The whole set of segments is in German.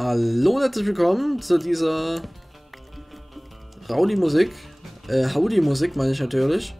Hallo und herzlich willkommen zu dieser Rowdy-Musik. Äh, Howdy-Musik meine ich natürlich.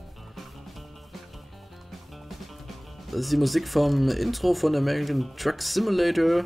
Das ist die Musik vom Intro von American Truck Simulator.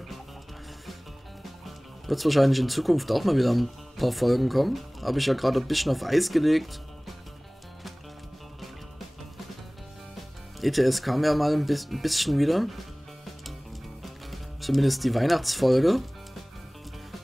Wird es wahrscheinlich in Zukunft auch mal wieder ein paar Folgen kommen. Habe ich ja gerade ein bisschen auf Eis gelegt. ETS kam ja mal ein bisschen wieder. Zumindest die Weihnachtsfolge.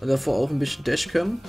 Und davor auch ein bisschen Dashcam.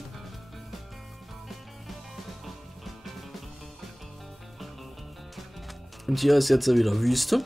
Und hier ist jetzt wieder Wüste.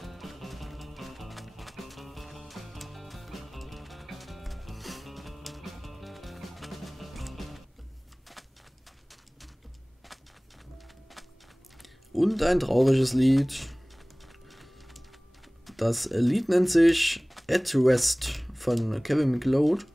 Und ein trauriges Lied. Das Lied nennt sich At Rest von Kevin McLeod.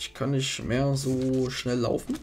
Ich kann nicht mehr so schnell laufen.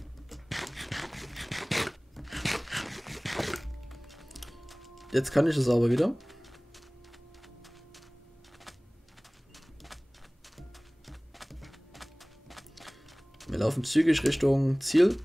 Jetzt kann ich es aber wieder. Wir laufen zügig Richtung Ziel.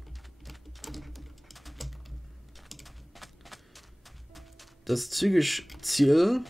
Das zügig Ziel,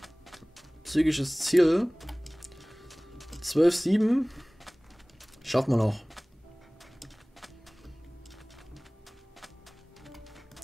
zügiges Ziel, 12,7, schaffen wir noch.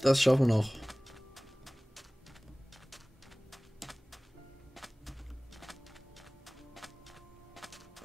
Das schaffen wir noch.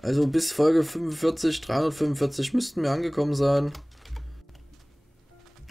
Also bis Folge 45, 345 müssten wir angekommen sein.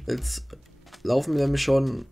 Jetzt laufen wir nämlich schon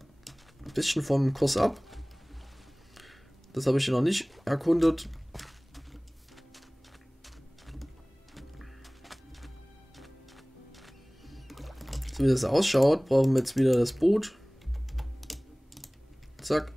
ein bisschen vom Kurs ab. Das habe ich hier noch nicht erkundet. Wie das ausschaut, brauchen wir jetzt wieder das Boot. Zack.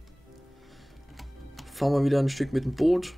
Fahren wir wieder ein Stück mit dem Boot.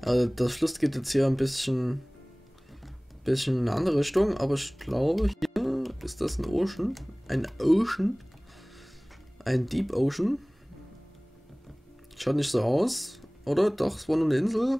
Also das Fluss geht jetzt hier ein bisschen, bisschen in eine andere Richtung, aber ich glaube hier ist das ein Ocean. Ein Ocean. Ein Deep Ocean. Schaut nicht so aus, oder? Doch, es war nur eine Insel.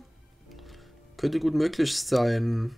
Könnte gut möglich sein,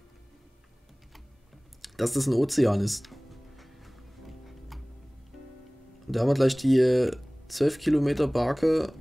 dass das ein Ozean ist. Und da haben wir gleich die 12 Kilometer Barke.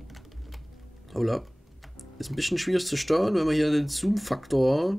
Hola. Ist ein bisschen schwierig zu steuern, wenn man hier den Zoom-Faktor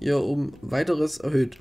hier um weiteres erhöht.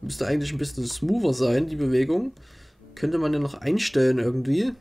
Müsste eigentlich ein bisschen smoother sein, die Bewegung. Könnte man ja noch einstellen irgendwie.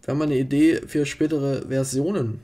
Wäre mal eine Idee für spätere Versionen.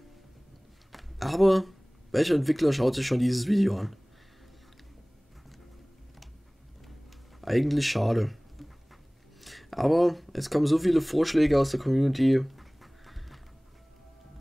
Aber welcher Entwickler schaut sich schon dieses Video an? Eigentlich schade. Aber es kommen so viele Vorschläge aus der Community,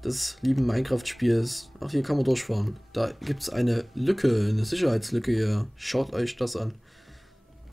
des lieben Minecraft-Spiels. Ach, hier kann man durchfahren. Da gibt es eine Lücke, eine Sicherheitslücke hier. Schaut euch das an.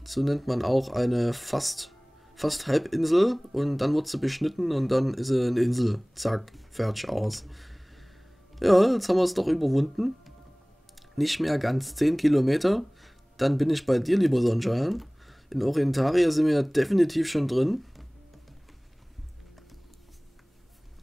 So nennt man auch eine fast, fast Halbinsel und dann wird sie beschnitten und dann ist sie eine Insel. Zack, fertig aus. Ja, jetzt haben wir es doch überwunden. Nicht mehr ganz 10 Kilometer. Dann bin ich bei dir, lieber Sonnenschein. In Orientaria sind wir definitiv schon drin.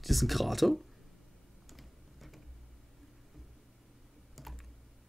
Diesen Krater.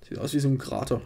Sieht aus wie so ein Krater.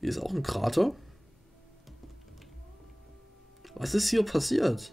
Hier ist auch ein Krater. Was ist hier passiert?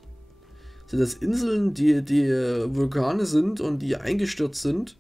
Sind das Inseln, die, die Vulkane sind und die eingestürzt sind?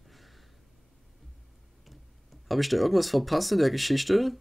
Habe ich da irgendwas verpasst in der Geschichte?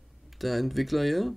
Der Entwickler hier.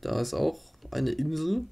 Da ist auch eine Insel.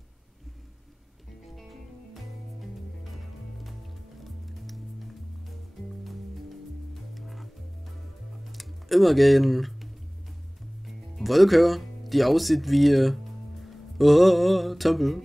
immer gehen. Wolke, die aussieht wie oh, Tempel.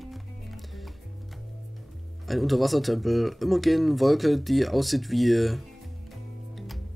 Ein Unterwassertempel. Immer gehen Wolke, die aussieht wie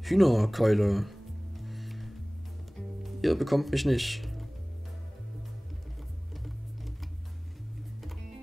Hühnerkeule. Ihr bekommt mich nicht.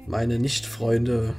Meine Nicht-Freunde.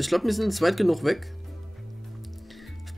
Ich glaube, wir sind jetzt weit genug weg.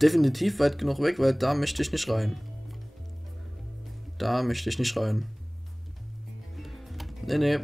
Definitiv weit genug weg, weil da möchte ich nicht rein. Da möchte ich nicht rein. Nee, nee.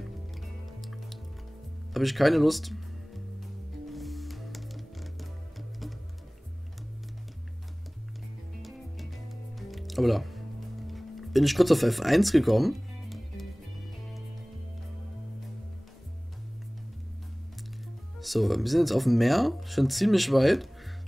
Habe ich keine Lust. Aber da. Bin ich kurz auf F1 gekommen. So, wir sind jetzt auf dem Meer. Schon ziemlich weit.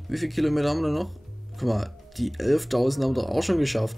Wie viele Kilometer haben wir noch? Guck mal, die 11.000 haben wir doch auch schon geschafft.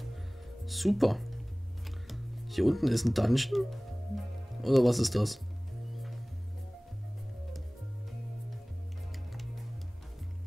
Super. Hier unten ist ein Dungeon? Oder was ist das?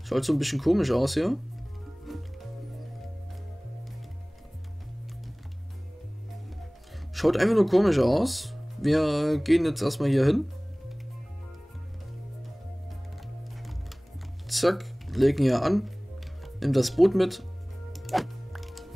Schaut so ein bisschen komisch aus hier. Schaut einfach nur komisch aus. Wir gehen jetzt erstmal hier hin. Zack, legen hier an. Nimm das Boot mit.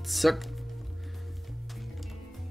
Zack.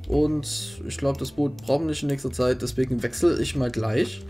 Und ich glaube, das Boot brauchen wir nicht in nächster Zeit, deswegen wechsle ich mal gleich.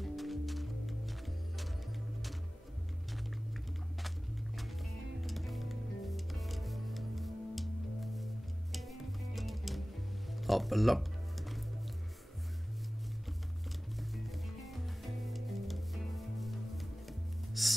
Hoppala.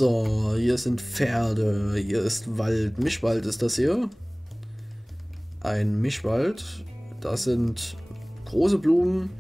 So, hier sind Pferde, hier ist Wald. Mischwald ist das hier. Ein Mischwald. Das sind große Blumen.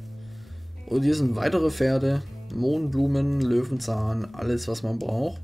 Und hier sind weitere Pferde. Mohnblumen, Löwenzahn, alles was man braucht.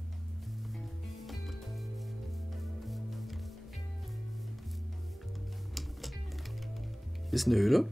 Ist eine Höhle.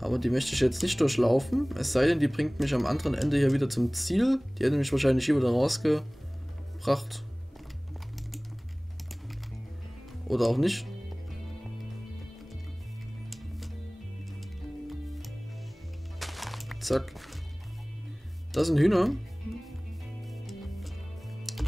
Aber die möchte ich jetzt nicht durchlaufen. Es sei denn, die bringt mich am anderen Ende hier wieder zum Ziel. Die hätte mich wahrscheinlich hier wieder rausgebracht. Oder auch nicht. Zack. Das sind Hühner.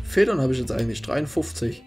Federn habe ich jetzt eigentlich. 53.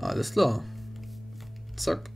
Alles klar. Zack.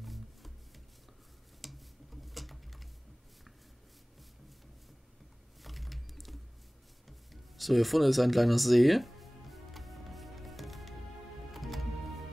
So, hier vorne ist ein kleiner See.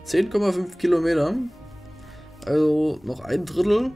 10,5 Kilometer. Also noch ein Drittel.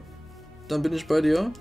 Dann bin ich bei dir.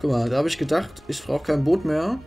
Guck mal, da habe ich gedacht, ich brauche kein Boot mehr.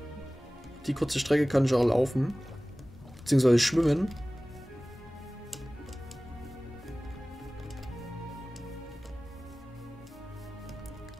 Die kurze Strecke kann ich auch laufen. Beziehungsweise schwimmen.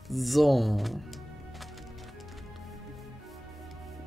So.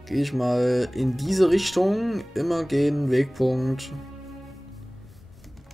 Gehe ich mal in diese Richtung. Immer gehen, Wegpunkt.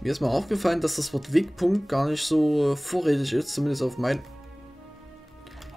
Mir ist mal aufgefallen, dass das Wort Wegpunkt gar nicht so vorrätig ist, zumindest auf, mein,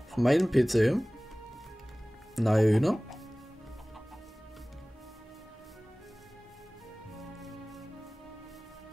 auf meinem PC. Neue Hühner.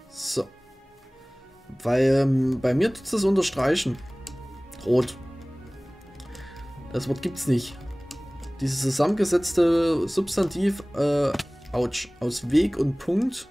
So. Weil ähm, bei mir tut es unterstreichen. Rot. Das Wort gibt's nicht. Dieses zusammengesetzte Substantiv, äh, ouch, aus Weg und Punkt.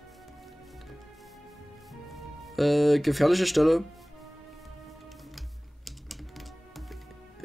Äh, gefährliche Stelle.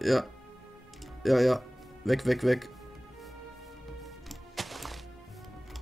Ja. Ja, ja. Weg, weg, weg.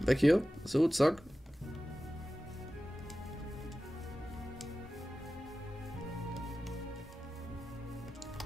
Weg hier. So, zack.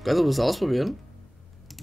Kannst du das ausprobieren?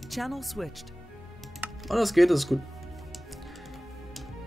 Channel switched. Oh, das geht, das ist gut.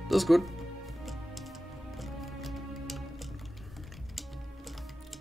Das ist gut.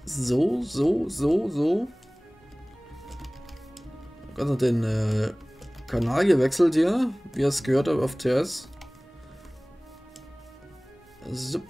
So, so, so, so. Ganz noch den äh, Kanal gewechselt hier, wie ihr es gehört habt auf TS. So.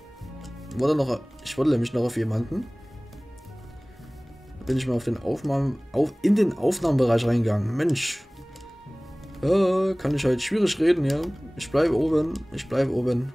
Wurde noch, ich wollte nämlich noch auf jemanden. Bin ich mal auf den Aufnahmen, auf, in den Aufnahmebereich reingegangen. Mensch, äh, kann ich halt schwierig reden, ja. Ich bleibe oben. Ich bleibe oben.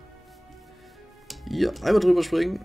Hier, einmal drüber springen.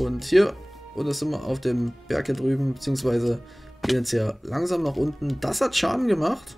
Und hier. Und das sind wir auf dem Berg hier drüben. Beziehungsweise gehen jetzt hier langsam nach unten. Das hat Schaden gemacht.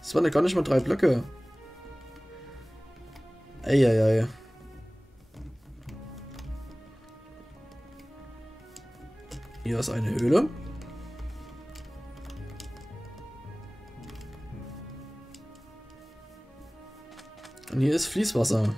Das waren ja gar nicht mal drei Blöcke. Eieiei. Hier ist eine Höhle. Und hier ist Fließwasser.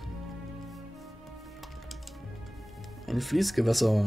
Ein Fließgewässer.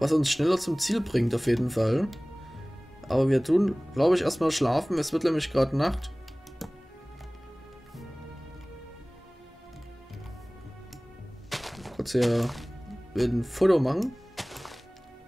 Was uns schneller zum Ziel bringt, auf jeden Fall. Aber wir tun, glaube ich, erstmal schlafen. Es wird nämlich gerade Nacht. Kurz hier ein Foto machen.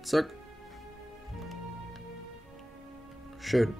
Zack. Schön.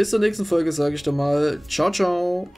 Bis zur nächsten Folge sage ich dann mal. Ciao, ciao.